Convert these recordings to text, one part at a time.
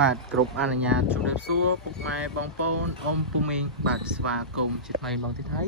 បាទគ្រប់អនុញ្ញាតជំរាបសួរពុកម៉ែបងប្អូនអ៊ំពូមីងបាទស្វាគមន៍ជាថ្មីបងទីថៃ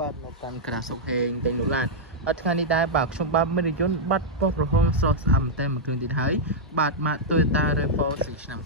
បាទនៅកាន់ក្រាសុកហេងទាំងនោះឡានអត់ថ្ងៃនេះដែរបាទខ្ញុំបាទមានរយន្តបាត់ប៉ុស្តិ៍ប្រហោងស្រស់ស្អាតមែនតើមួយគ្រឿងទៀតហើយបាទម៉ាក Toyota RAV4 ឆ្នាំ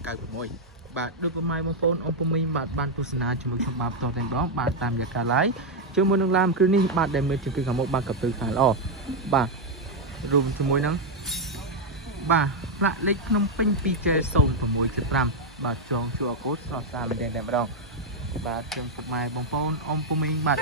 96បាទដូចពុកម៉ែបងប្អូនអ៊ំពូមីងបាទបានទស្សនាជាមួយខ្ញុំបាទតតែម្ដងបាទតាមរយៈការ live ជាមួយនឹងឡានគ្រឿងនេះបាទដែលមើលជាគឺខាងមុខបាទកពើខាងល្អបាទរួមជាមួយនឹងបាទ ផ្លាកលេខភ្នំពេញ 2J0675 បាទចងជួអកូតស្រស់ស្អាតមែនទែនតែម្ដងបាទជើងពុកម៉ែបងប្អូនអ៊ំពុំមីងបាទ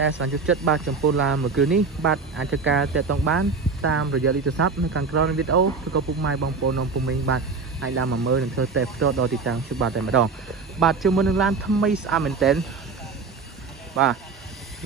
ដែលស្វែងយល់ចិត្តបាទចំពោះឡានមួយគ្រឿងនេះបាទអាចការតាក់ទងបានតាមរយៈលេខទូរស័ព្ទនៅខាងក្រោមនៃវីដេអូឬក៏ពុកម៉ែបងប្អូនអ៊ំពុំមីងបាទអាចឡើងមកមើលនិងធ្វើតេស្តផ្ទាល់ដល់ទីតាំងជួបបាទតែម្ដងបាទជើងមុននឹងឡានថ្មីស្អាតមែនទែនបាទ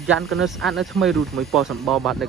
យ៉ានកណើស្អាតនៅថ្មីរូតមួយពណ៌សម្បោបាទនៅ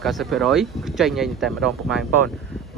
90%ចេញញ៉ៃតែម្ដងពុកម៉ែបងប្អូន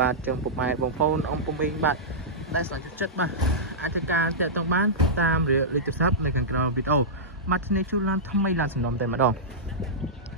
បាទចឹងពុកម៉ែបងប្អូនអ៊ំពុំមីងបាទដែលស្វែងយល់ចិត្តបាទអាចការតាក់ទងបាន តាមរយៈលេខទូរស័ព្ទនៅខាងក្រោមវីដេអូបាទធានាជូនឡានថ្មីឡានសំណុំតែម្ដង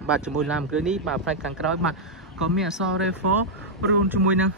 បាទជាមួយឡានគ្រឿងនេះបាទផ្នែកខាងក្រោយបាទក៏មានអក្សរ RAV4 រួមជាមួយនឹង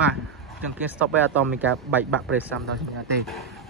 បាទទាំងគេ stop បែអត់តមានការបែកបាក់ប្រេសាំដល់ជាទេ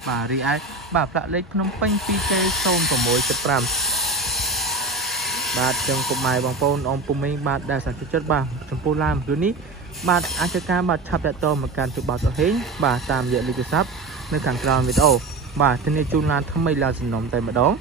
បាទរីឯបាទផ្លាកលេខភ្នំពេញ 2K0675 បាទចឹងពុកម៉ែបងប្អូនអ៊ំពុំមីងបាទដែលសាច់ចិត្តបាទចំពោះឡានគ្រឿងនេះ បាទអាចការបាទឆាប់តាក់ទងមកកាន់ជួបបោតសុហេងបាទតាមរយៈលេខទូរស័ព្ទនៅខាងក្រោមវីដេអូបាទធានាជូនឡានថ្មីឡានសំណុំតែម្ដង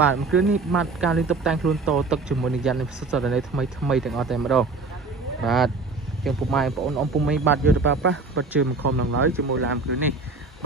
បាទមួយគ្រឿងនេះបាទការលេងតុបតែងខ្លួនតទឹកជាមួយនឹងយ៉ាត់នៃសុទ្ធសាធរថ្មីថ្មីទាំងអស់តែម្ដងបាទចឹងពុកម៉ែបងប្អូនអ៊ំពុំមីងបាទយកទៅប្រើប្រាស់ពិតជឿមិនខំឡើងឡើយជាមួយឡានគ្រឿងនេះ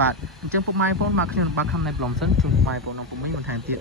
បាទអញ្ចឹងពុកម៉ែបងប្អូនបាទខ្ញុំបាទខំណៃប្លុំសិនជូនពុកម៉ែបងប្អូនអ៊ំពុំមីងបន្ថែមទៀត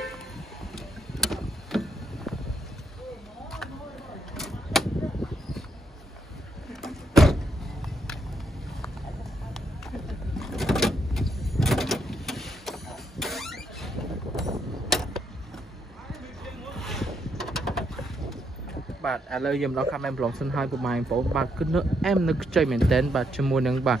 បាទឥឡូវយើងដល់ខាំអែមប្លង់សិនហើយពុកម៉ែបងប្អូនបាទគឺនៅអែមនៅខ្ចីមែនតែនបាទជាមួយនឹងបាទ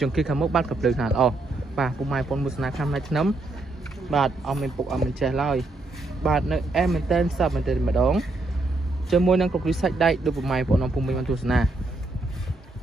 ជង្គីខាងមុខបាទកភ្លើងណាល្អបាទពុកម៉ែបងប្អូនមួយស្នាខាំណៃឆ្នាំបាទអស់មានពុកអស់មិនចេះឡើយបាទនៅអែមមែនតែនសັບមែនតែនម្ដងជាមួយនឹងគ្រប់រីសាច់ដែកដូចពុកម៉ែបងប្អូនពុកមីបានទស្សនា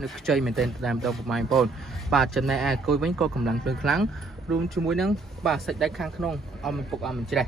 នៅខ្ចីមែនតែនតែម្ដងពុកម៉ែបងប្អូនបាទចំណែកឯគួយវិញក៏កម្លាំងភ្លើងខ្លាំងរួមជាមួយនឹងបាទសាច់ដែកខាងក្នុងអស់មានពុកអស់មិនច្រេះ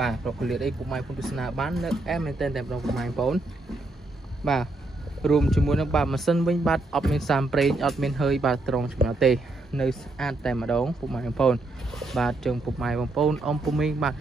បាទប្រកលៀតអីពុកម៉ែពុំទស្សនាបាននៅអែមែនតែនតែម្ដងពុកម៉ែបងប្អូនបាទរួមជាមួយនឹងបាទម៉ាស៊ីនវិញបាទអត់មានសាមប្រេងអត់មាន hơi បាទត្រង់ចំណោះទេ នៅស្អាតតែម្ដងពុកម៉ែបងប្អូនបាទជើងពុកម៉ែបងប្អូនអ៊ំពុំមីងបាទ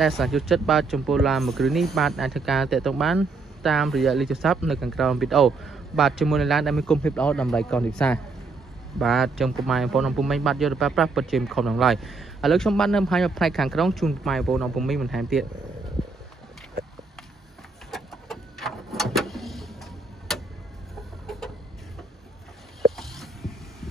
ដែលសាយុចិត្តបាទចំពោះឡានមួយគ្រឿងនេះបាទអាចធ្វើការតាក់ទងបានតាមរយៈលេខទូរស័ព្ទនៅខាងក្រោមវីដេអូបាទជាមួយនឹងឡានដែលមានគុំភាពល្អតម្លៃកនទីផ្សារបាទចឹងពុកម៉ែបងប្អូនអ៊ំពុំមីងបាទយកទៅប្រើប្រាស់ពិតជាមិនខំដល់ឡើយ ឥឡូវខ្ញុំបាននៅបង្ហាញផ្នែកខាងក្រោមជូនម៉ែបងប្អូនអង្គពុំមីបន្ថែមទៀត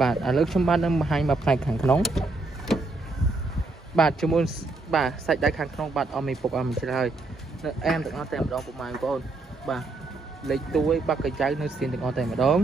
បាទឥឡូវខ្ញុំបាននៅបង្ហាញមកផ្នែកខាងក្នុងបាទជាមួយបាទសាច់ដៃខាងក្នុងបាទអមមានពុកអមមានជ្រៅហើយនៅអែមទាំងអស់តែម្ដងពុកម៉ែបងប្អូនបាទលេខទួយបាក់កញ្ចៅនៅស្ទៀនទាំងអស់តែម្ដង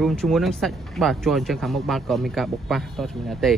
រួមជាមួយនឹងសាច់បាទជាប់អញ្ចឹងខាងមុខបាទក៏មានការបុកប៉ះតជាមួយណាទេ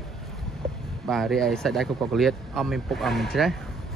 បាទរីឯសាច់ដៃក៏កកលៀតអត់មានពុកអត់មានច្រេះ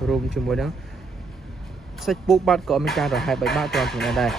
រួមជាមួយនឹងសាច់ពុកបាទក៏មានការរហែបបែបបាទតជាមួយណាដែរ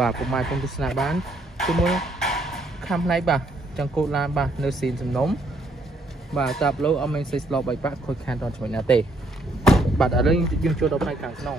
បាទពុកម៉ែពុំទស្សនាបានជាមួយខាំផ្នែកបាទចង្កូតឡានបាទនៅស៊ីនសំណុំបាទតាប់លោអត់មានសេះស្លបបែបបាក់ខូចខានតជាមួយណាទេបាទឥឡូវយើងចូលដល់ផ្នែកខាងក្នុង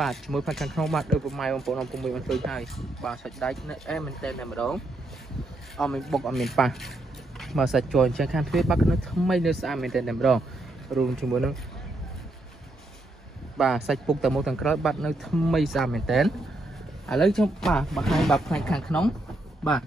បាទជាមួយផ្នែកខាងក្នុងបាទដូចប្រម៉ែបងប្អូនអង្គពុំមួយបានឃើញហើយបាទសាច់ដាច់នៅអែមែនតើតែម្ដងអត់មានបុកអត់មានប៉ះមកសាច់ជ័រអញ្ចឹងខាងទ្វារបាទនៅថ្មីនៅស្អាតមែនតើតែម្ដងរួមជាមួយនឹងបាទសាច់ពុកទៅមុខទាំងក្រោយបាទនៅថ្មីស្អាតមែនតើឥឡូវខ្ញុំបាទបង្ហាញបាទផ្នែកខាងក្នុងបាទ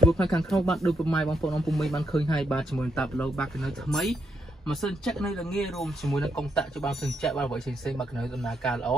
ជួយផ្នែកខាងក្នុងបាទដូចប្រម៉ែបងប្អូនអង្គពុំមួយបានឃើញហើយបាទជាមួយតាប់ឡូបាទនៅថ្មីម៉ាស៊ីនចាក់នៅល្ងារួមជាមួយនឹងកុងតាក់ជួយបានផ្សេងចាក់បាទអ្វីផ្សេងៗបាទនៅដំណើរការល្អ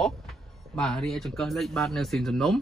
បាទរីឯចង្កឹះលេខបាទនៅស៊ីនសំណុំ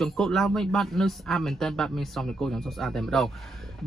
ចង្កូតឡើងវិញបាទនៅស្អាតមែនតើបាទមានសំនគោយ៉ាងស្អាតតែម្ដង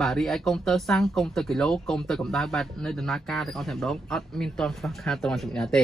បាទរីឯកុំព្យូទ័រសាំងកុំព្យូទ័រគីឡូកុំព្យូទ័រកម្ដៅបាទនៅដំណើរការទាំងអស់តែម្ដងអត់មានតន់ខ្វះខាតត្រង់ចំណុចទេ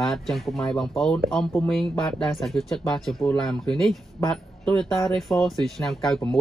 បាទចឹងពុកម៉ែបងប្អូនអ៊ំពុំមីងបាទដែលសាយុចិត្តបាទចំពោះឡានមួយគ្រឿងនេះបាទ Toyota RAV4 ស្រីឆ្នាំ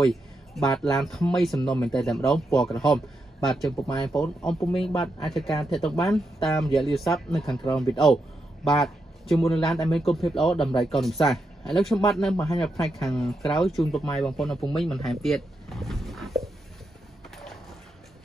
96បាទឡានថ្មីសំណុំមែនតើតែម្ដងពណ៌ក្រហមបាទចឹងពុកម៉ែបងប្អូនអ៊ំពុំមីងបាទអាចការធាក់ទៅបានតាមរយៈលេខទូរស័ព្ទនៅខាងក្រោមវីដេអូបាទ ជាមួយនឹងឡានដែលមានគុណភាពល្អតម្រូវកូនផ្សារឥឡូវខ្ញុំបាទនឹងបង្ហាញផ្នែកខាងក្រៅជូនពុកម៉ែបងប្អូននៅពុំមិញបន្ថែមទៀត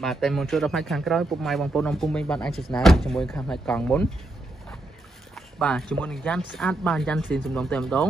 បាទតែមុនចូលដល់ផ្នែកខាងក្រោយពុកម៉ែបងប្អូននៅពុំមិញបានអាចទស្សនាជាមួយខាងផ្នែកកង់មុនបាទជាមួយនឹងយ៉ាន់ស្អាតបាទយ៉ាន់ស៊ីនសំឡងតែម្ដង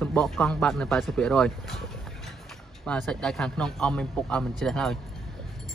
សម្បកកង់បាទនៅ80%បាទសាច់ដៃខាងក្នុងអមមានពុកអមមិនជ្រះឡើយ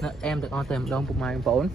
នៅអែមទាំងអស់តែម្ដងពុកម៉ែបងប្អូនឥ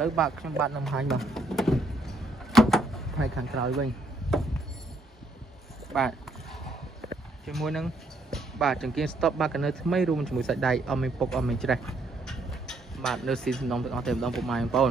ឡូវបាទខ្ញុំបាទនឹងបង្ហាញបាទ ផ្នែកខាងក្រោយវិញបាទជាមួយនឹងបាទចង្កៀង stop បាទកនៅថ្មីរួមជាមួយសាច់ដៃអមមានពុកអមមានជ្រះបាទនៅស៊ីសំណុំទាំងអស់តែម្ដងពុកម៉ែបងប្អូន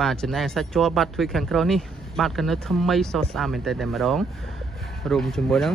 បាទចំណែកសាច់ជ័របាទទ្វីខាងក្រោយនេះបាទកនៅថ្មីសស្អាតមែនតើតែម្ដងរួមជាមួយនឹង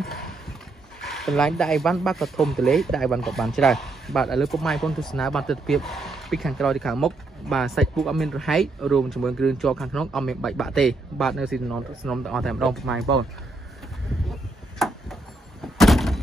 កន្លែងដាក់អីវ៉ាន់បាទក៏ធំទលេដាក់អីវ៉ាន់ក៏បានច្រើនបាទឥឡូវពុកម៉ែបងប្អូនទស្សនាបាទទស្សនវិជ្ជាពីខាងក្រោយទៅខាងមុខ បាទសាច់ពុកអត់មានរហែករួមជាមួយគ្រឿងជាប់ខាងក្នុងអត់មានបែកបាក់ទេបាទនៅស៊ីសំណុំសំណុំទាំងអស់តែម្ដងពុកម៉ែបងប្អូន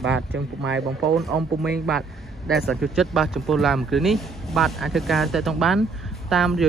បាទចឹងពុកម៉ែបងប្អូនអ៊ំពុកមេងបាទដែលសាជួយចិត្តបាទចំពោះឡានមួយគ្រឿងនេះបាទអាចធ្វើការតែតង់បានតាមរ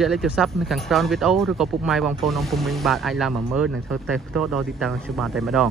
យៈលេខទូរស័ព្ទនៅខាងក្រោមវីដេអូឬក៏ពុកម៉ែបងប្អូនអ៊ំពុកមេងបាទអាចឡើងមកមើលនិងធ្វើតេស្តផ្ទាល់ដល់ទីតាំងជាបានតែម្ដង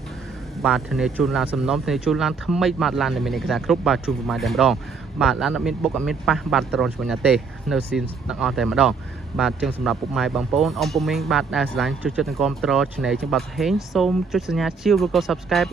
បាទធានាជូនឡានសំណុំធានាជូនឡានថ្មីបាទឡានដែលមានឯកសារគ្រប់បាទជូនពុកម៉ែតែម្ដងបាទឡានអត់មានបុកអត់មានប៉ះបាទត្រង់ជាមួយណាទេនៅស៊ីនទាំងអស់តែម្ដងបាទចឹងសម្រាប់ពុកម៉ែបងប្អូនអ៊ំពុំមេងបាទដែលស្រឡាញ់ជួយចិត្តនិងគាំទ្រ Channel ចឹងបាទហេងសូមចុចសញ្ញាជាវឬក៏ Subscribe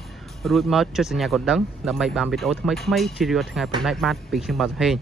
រួចមកចុចសញ្ញាកណ្ដឹងដើម្បីបានវីដេអូថ្មីថ្មីជារៀងរាល់ថ្ងៃប្រណែកបាទពីខ្ញុំបាទសុហេង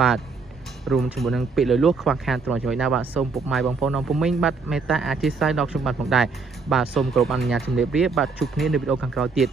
បាទ រួមជាមួយនឹងពាក្យលុយលួសខ្វះខាតត្រង់ជាមួយណាបាទសូមពុកម៉ែបងប្អូននំពុំមិញបាទមេត្តាអធិស្ឋានដល់ខ្ញុំបាទផងដែរបាទសូមគោរពអនុញ្ញាតជម្រាបលាបាទជួបគ្នានៅវីដេអូខាងក្រោយទៀត